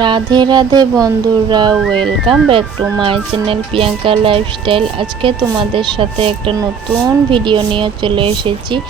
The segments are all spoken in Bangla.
রাধে রাধে বন্ধুরা welcome back to my channel Priyanka lifestyle আজকে তোমাদের সাথে একটা নতুন ভিডিও নিয়ে চলে এসেছি।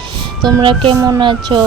তোমরা কেমন আছো?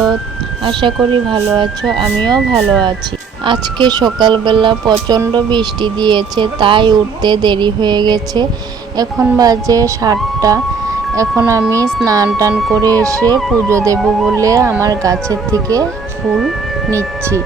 আশা করি ভালো আছো, আমিও ভালো আছি। আজকে সকালবেলা প্রচণ্ড বৃষ্টি দিয়েছে, তাই উঠতে দেরি হয়ে গেছে। এখন বাজে সাতটা। এখন আমি স্নান টান করে এসে পুজো দেব বলে আমার গাছের থেকে ফুল নিচ্ছি।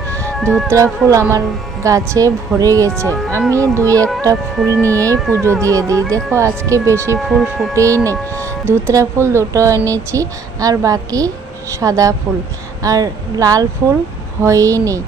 ধুতরা ফুল আমার গাছে ভরে গেছে। আমি দুই একটা ফুল নিয়েই পুজো দিয়ে দিই। দেখো, আজকে বেশি ফুল ফুটেই নেই। ধুতরা ফুল দুটো এনেছি আর বাকি সাদা ফুল। আর লাল ফুল হয়েই নেই।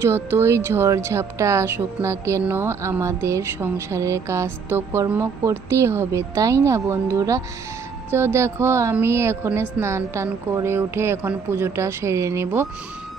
যতই ঝড়ঝাপটা আসুক না কেন, আমাদের সংসারের কাজ তো কর্ম করতেই হবে, তাই না বন্ধুরা? তো দেখো, আমি এখন স্নান টান করে উঠে এখন পুজোটা সেরে নেব।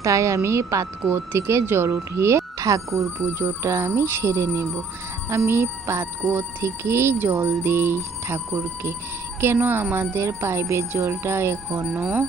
তাই আমি পাতকুয়োর থেকে জল উঠিয়ে ঠাকুর পুজোটা আমি সেরে নেব। আমি পাতকুয়োর থেকেই জল দিই ঠাকুরকে। কেন আমাদের পাইপের জলটা এখনও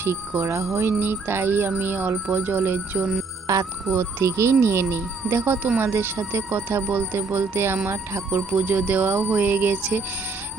ঠিক করা হয়নি, তাই আমি অল্প জলের জন্য পাতকুয়োর থেকেই নিয়ে নিই। দেখো তোমাদের সাথে কথা বলতে বলতে আমার ঠাকুর পুজো দেওয়াও হয়ে গেছে।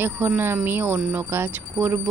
এখন আমি অন্য কাজ করব।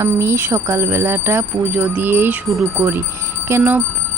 আমি সকালবেলাটা পুজো দিয়েই শুরু করি। কেন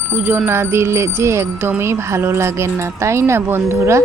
পুজো না দিলে যে একদমই ভালো লাগে না, তাই না বন্ধুরা?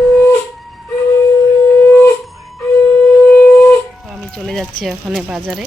আমি চলে যাচ্ছি ওখানে বাজারে।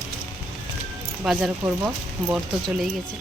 বাজার করব। বর তো চলেই গেছে।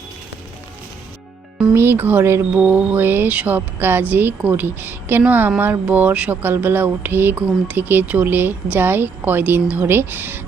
আমি ঘরের বউ হয়ে সব কাজই করি। কেন আমার বর সকালবেলা উঠেই ঘুম থেকে চলে যায় কয়দিন ধরে?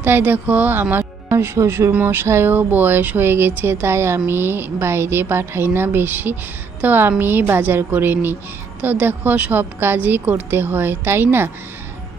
তাই দেখো, আমার শ্বশুর মশাইও বয়স হয়ে গেছে, তাই আমি বাইরে পাঠাই না বেশি। তো আমি বাজার করে নিই। তো দেখো, সব কাজই করতে হয়, তাই না?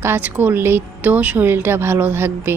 কাজ করলেই তো শরীরটা ভালো থাকবে।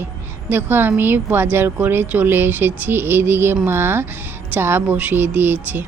দেখো, আমি বাজার করে চলে এসেছি। এদিকে মা চা বসিয়ে দিয়েছে।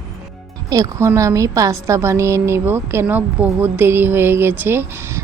এখন আমি পাস্তা বানিয়ে নিব। কেন, বহুত দেরি হয়ে গেছে।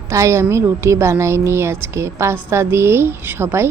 তাই আমি রুটি বানাইনি আজকে। পাস্তা দিয়েই সবাই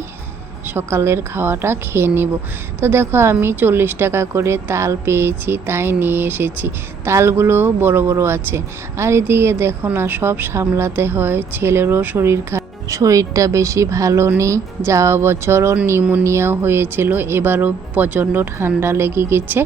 সকালের খাওয়াটা খেয়ে নেব। তো দেখো আমি চল্লিশ টাকা করে তাল পেয়েছি, তাই নিয়ে এসেছি। তালগুলো বড় বড় আছে। আর এদিকে দেখো না, সব সামলাতে হয়, ছেলেরও শরীর খারাপ। শরীরটা বেশি ভালো নেই। যাওয়া বছরও নিউমোনিয়াও হয়েছিল, এবারও প্রচণ্ড ঠান্ডা লেগে গেছে।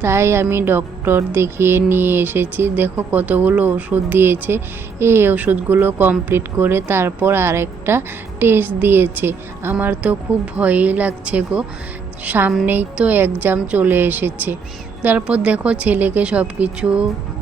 তাই আমি ডক্টর দেখিয়ে নিয়ে এসেছি। দেখো কতগুলো ওষুধ দিয়েছে। এই ওষুধগুলো কমপ্লিট করে তারপর আরেকটা টেস্ট দিয়েছে। আমার তো খুব ভয়ই লাগছে গো। সামনেই তো এক্সাম চলে এসেছে। তারপর দেখো ছেলেকে সব কিছু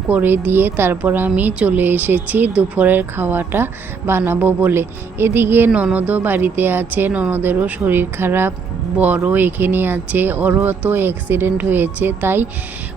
করে দিয়ে তারপর আমি চলে এসেছি দুপুরের খাওয়াটা বানাবো বলে। এদিকে ননদও বাড়িতে আছে, ননদেরও শরীর খারাপ বড় এখানে আছে, ওরও তো অ্যাক্সিডেন্ট হয়েছে, তাই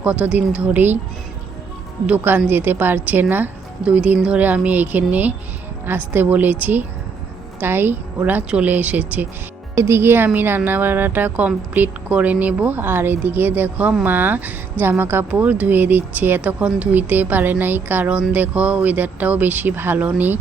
কতদিন ধরেই দোকান যেতে পারছে না। দুই দিন ধরে আমি এখানে আসতে বলেছি, তাই ওরা চলে এসেছে। এদিকে আমি রান্না রান্নাবাড়াটা কমপ্লিট করে নেব। আর এদিকে দেখো মা জামা কাপড় ধুয়ে দিচ্ছে। এতক্ষণ ধুইতে পারে নাই, কারণ দেখো ওয়েদারটাও বেশি ভালো নেই।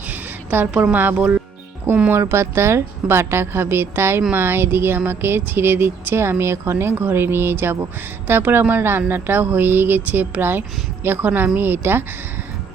তারপর মা বলল, কুমোর পাতার বাটা খাবে। তাই মা এদিকে আমাকে ছিঁড়ে দিচ্ছে, আমি এখানে ঘরে নিয়ে যাব। তারপর আমার রান্নাটা হয়ে গেছে প্রায়। এখন আমি এটা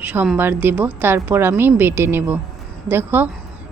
সোমবার দেব, তারপর আমি বেটে নেব। দেখো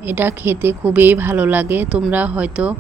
এটা খেতে খুবই ভালো লাগে। তোমরা হয়তো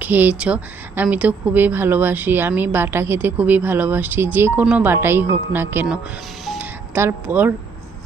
খেয়েছ। আমি তো খুবই ভালোবাসি। আমি বাটা খেতে খুবই ভালোবাসি। যে কোনো বাটাই হোক না কেন। তারপর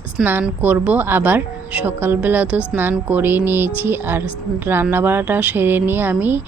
স্নান করব। আবার সকালবেলা তো স্নান করে নিয়েছি। আর রান্নাবাড়াটা সেরে নিয়ে আমি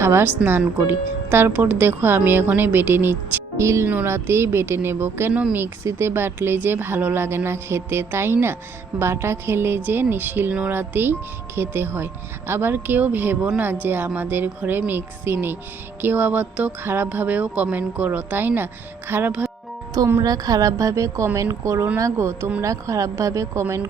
আবার স্নান করি। তারপর দেখো আমি এখানে বেটে নিচ্ছি। শিল নোড়াতেই বেটে নেব। কেন মিক্সিতে বাটলে যে ভালো লাগে না খেতে, তাই না? বাটা খেলে যে নিশিল নোড়াতেই খেতে হয়। আবার কেউ ভেবো না যে আমাদের ঘরে মিক্সি নেই। কেউ আবার তো খারাপভাবেও কমেন্ট করো, তাই না? খারাপভাবে তোমরা খারাপভাবে কমেন্ট করো না গো। তোমরা খারাপভাবে কমেন্ট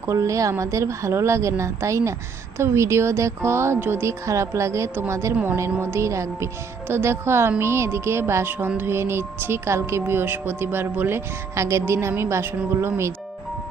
করলে আমাদের ভালো লাগে না, তাই না? তো ভিডিও দেখো, যদি খারাপ লাগে তোমাদের মনের মধ্যেই রাখবে। তো দেখো, আমি এদিকে বাসন ধুয়ে নিচ্ছি, কালকে বৃহস্পতিবার বলে। আগের দিন আমি বাসনগুলো মেজে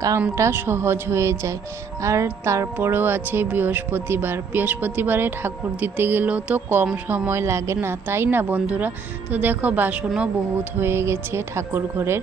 কামটা সহজ হয়ে যায়। আর তারপরেও আছে বৃহস্পতিবার। বৃহস্পতিবারে ঠাকুর দিতে গেলেও তো কম সময় লাগে না, তাই না বন্ধুরা? তো দেখো বাসনও বহুত হয়ে গেছে ঠাকুর ঘরের।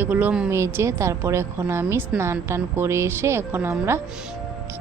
এগুলো মেজে তারপর এখন আমি স্নান টান করে এসে এখন আমরা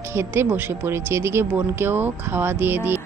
খেতে বসে পড়েছি। এদিকে বোনকেও খাওয়া দিয়ে দিয়ে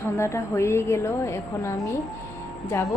সন্ধ্যাটা হয়ে গেল। এখন আমি যাব,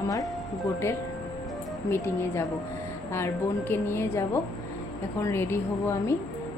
আমার গোটের মিটিংয়ে যাব। আর বোনকে নিয়ে যাব। এখন রেডি হব আমি।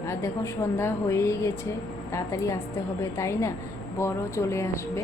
আর দেখো সন্ধ্যা হয়েই গেছে, তাড়াতাড়ি আসতে হবে, তাই না? বড় চলে আসবে,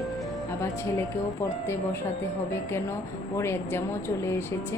আবার ছেলেকেও পড়তে বসাতে হবে কেন? ওর এক্সামও চলে এসেছে।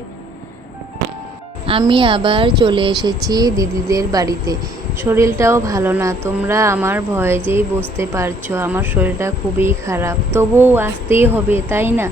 আমি আবার চলে এসেছি দিদিদের বাড়িতে। শরীরটাও ভালো না, তোমরা আমার ভয়েজেই বুঝতে পারছ, আমার শরীরটা খুবই খারাপ। তবুও আসতেই হবে, তাই না?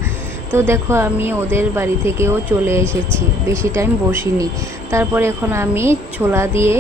তো দেখো আমি ওদের বাড়ি থেকেও চলে এসেছি, বেশি টাইম বসিনি। তারপর এখন আমি ছোলা দিয়ে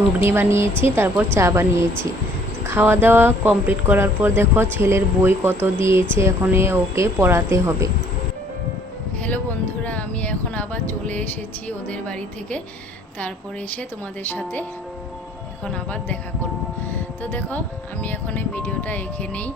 ঘুগনি বানিয়েছি, তারপর চা বানিয়েছি। খাওয়া দাওয়া কমপ্লিট করার পর দেখো ছেলের বই কত দিয়েছে, এখন ওকে পড়াতে হবে। হ্যালো বন্ধুরা, আমি এখন আবার চলে এসেছি ওদের বাড়ি থেকে। তারপরে এসে তোমাদের সাথে এখন আবার দেখা করব। তো দেখো, আমি এখন এই ভিডিওটা এখানেই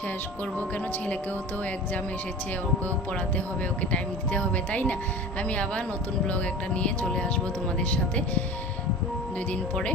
শেষ করব কেন? ছেলেকেও তো এক্সাম এসেছে ওকেও পড়াতে হবে, ওকে টাইম দিতে হবে, তাই না? আমি আবার নতুন ব্লগ একটা নিয়ে চলে আসব তোমাদের সাথে দুই দিন পরে।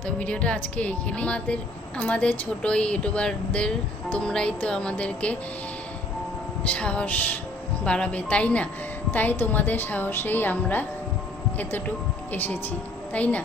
তো ভিডিওটা আজকে এইখানে আমাদের আমাদের ছোট ইউটিউবারদের, তোমরাই তো আমাদেরকে সাহস বাড়াবে, তাই না? তাই তোমাদের সাহসেই আমরা এতটুক এসেছি, তাই না?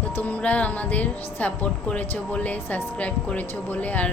তো তোমরা আমাদের সাপোর্ট করেছ বলে সাবস্ক্রাইব করেছ বলে, আর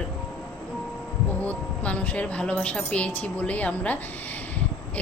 বহুত মানুষের ভালোবাসা পেয়েছি বলেই আমরা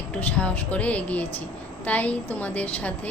একটু সাহস করে এগিয়েছি। তাই তোমাদের সাথে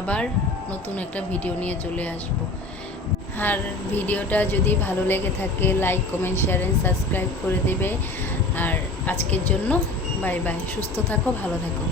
আবার নতুন একটা ভিডিও নিয়ে চলে আসব। আর ভিডিওটা যদি ভালো লেগে থাকে like comment share and subscribe করে দেবে। আর আজকের জন্য বাই বাই সুস্থ থাকো, ভালো থাকো।